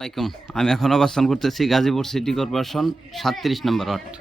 আসসালামাইকুম আমি এখন অবস্থান করতেছি গাজীপুর সিটি কর্পোরেশন, সাতত্রিশ নম্বর ওয়ার্ড।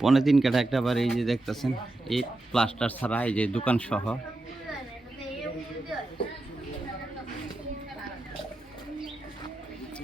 পনেরো তিন কাটা একটা বাড়ি, এই যে দেখতেছেন, এই প্লাস্টার ছাড়া এই যে দোকান সহ।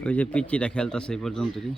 ওই যে পিচিটা খেলতেছে এই পর্যন্তই।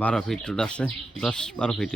বারো ফিট রোড আছে, দশ বারো ফিট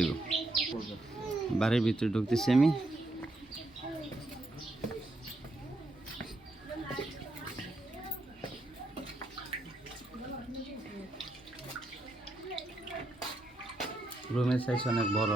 বাড়ির ভিতরে ঢুকতেছি আমি। রুমের সাইজ অনেক বড়।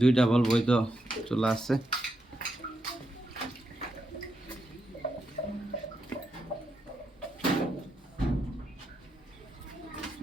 দুই ডাবল বৈধ চলে আছে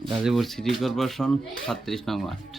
গাজীপুর সিটি কর্পোরেশন সাতত্রিশ নং ওয়ার্ড।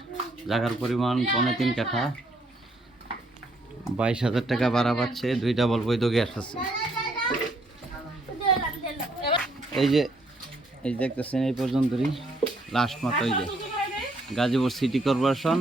জায়গার পরিমাণ পৌনে তিন কাঠা। বাইশ হাজার টাকা ভাড়া পাচ্ছে দুই ডাবল বৈধ গ্যাস আছে। এই যে, এই দেখতেছেন এই পর্যন্তই। লাস্ট মতো এই যে, গাজীপুর সিটি কর্পোরেশন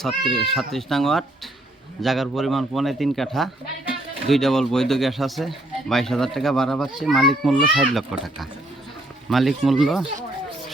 ছত্রিশ, সাতত্রিশ নং ওয়ার্ড জায়গার পরিমাণ পনে তিন কাঠা। দুই ডাবল বৈধ গ্যাস আছে, বাইশ হাজার টাকা ভাড়া পাচ্ছে, মালিক মূল্য ষাট লক্ষ টাকা। মালিক মূল্য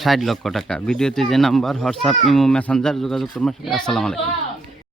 ষাট লক্ষ টাকা। ভিডিওতে যে নাম্বার, হোয়াটসঅ্যাপ, ইমো, মেসেঞ্জার যোগাযোগ করবেন আসসালামু আলাইকুম।